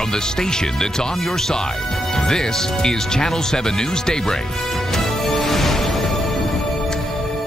from the station that's on your side. This is Channel 7 News Daybreak.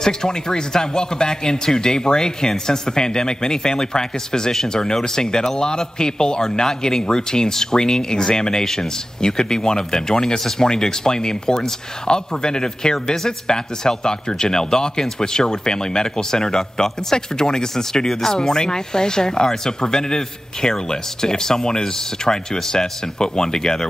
623 is the time. Welcome back into Daybreak. And since the pandemic, many family practice physicians are noticing that a lot of people are not getting routine screening examinations. You could be one of them. Joining us this morning to explain the importance of preventative care visits, Baptist Health Dr. Jheanelle Dawkins with Sherwood Family Medical Center. Dr. Dawkins, thanks for joining us in the studio this oh, morning. my pleasure. All right, so preventative care list. Yes. If someone is trying to assess and put one together,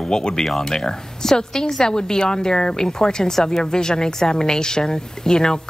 what would be on there? So things that would be on there, importance of your vision examination, you know,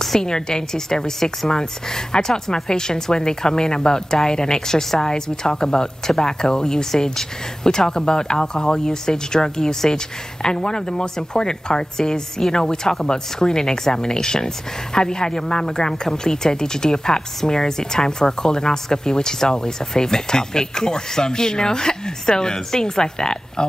senior dentist every six months. I talk to my patients when they come in about diet and exercise. We talk about tobacco usage. We talk about alcohol usage, drug usage. And one of the most important parts is, you know, we talk about screening examinations. Have you had your mammogram completed? Did you do your pap smear? Is it time for a colonoscopy, which is always a favorite topic? of course, I'm you sure. know, so Yes. things like that. Uh,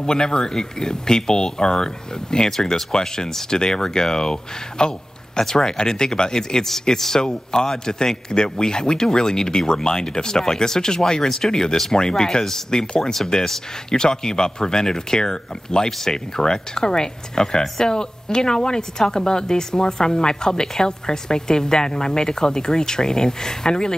whenever it, people are answering those questions, do they ever go, "Oh, that's right. I didn't think about it." It's it's it's so odd to think that we we do really need to be reminded of stuff like this, which is why you're in studio this morning Right. because the importance of this. You're talking about preventative care, um, life saving, correct? Correct. Okay. So, you know, I wanted to talk about this more from my public health perspective than my medical degree training, and really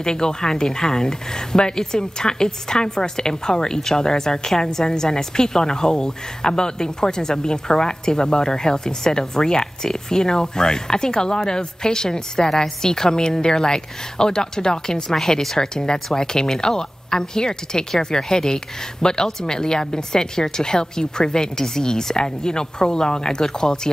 they go hand in hand. But it's it's time for us to empower each other as our Arkansans and as people on a whole about the importance of being proactive about our health instead of reactive. You know, Right. I think a lot of patients that I see come in, they're like, "Oh, Dr. Dawkins, my head is hurting. That's why I came in." Oh. I'm here to take care of your headache, but ultimately I've been sent here to help you prevent disease and, you know, prolong a good quality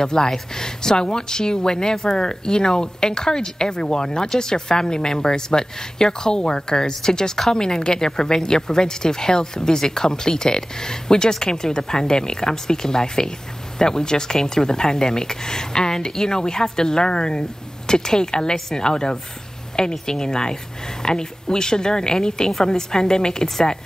of life. So I want you whenever, you know, encourage everyone, not just your family members, but your co-workers to just come in and get their prevent your preventative health visit completed. We just came through the pandemic. I'm speaking by faith that we just came through the pandemic. And, you know, we have to learn to take a lesson out of anything in life. And if we should learn anything from this pandemic, it's that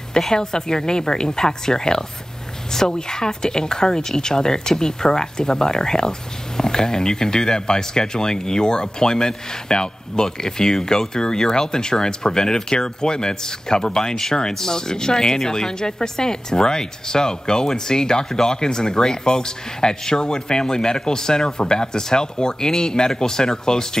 the health of your neighbor impacts your health. So we have to encourage each other to be proactive about our health. Okay, and you can do that by scheduling your appointment. Now, look, if you go through your health insurance, preventative care appointments covered by insurance Most insurance annually. is 100%. Right. So go and see Dr. Dawkins and the great Yes. folks at Sherwood Family Medical Center for Baptist Health or any medical center close to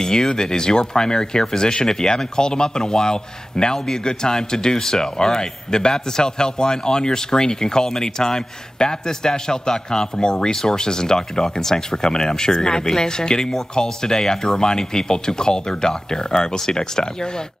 you that is your primary care physician. If you haven't called them up in a while, now would be a good time to do so. All right. The Baptist Health Helpline on your screen. You can call them anytime. Baptist-health.com for more resources. And Dr. Dawkins, thanks for coming in. I'm sure It's you're going to be pleasure. getting more calls today after reminding people to call their doctor. All right. We'll see you next time. You're welcome.